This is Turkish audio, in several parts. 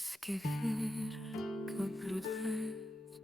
Eski bir köprüde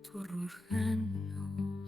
dururken yol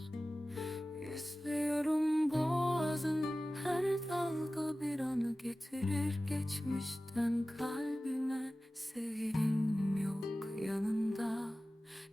İzliyorum boğazın her dalga bir anı getirir Geçmişten kalbime sevgilim yok yanında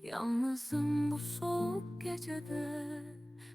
Yalnızım bu soğuk gecede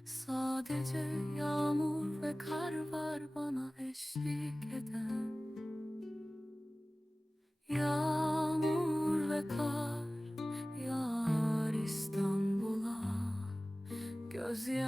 Sadece yağmur ve kar var bana eşlik eden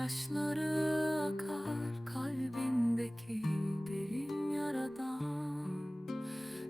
Gözyaşları akar kalbindeki derin yaradan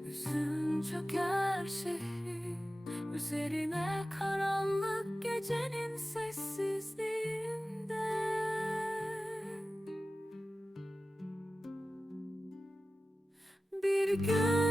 Hüzün çöker şehri üzerine karanlık gecenin sessizliğinde. Bir gün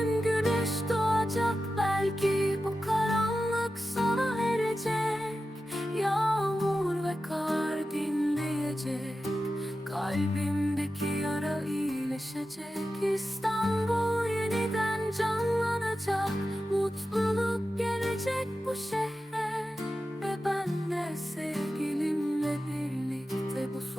iyileşecek İstanbul yeniden canlanacak. Mutluluk gelecek bu şehre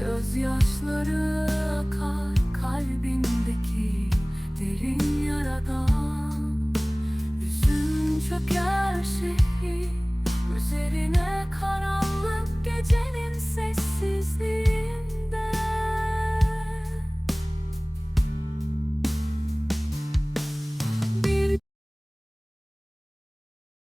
Gözyaşları akar kalbindeki derin yaradan. Hüzün çöker kara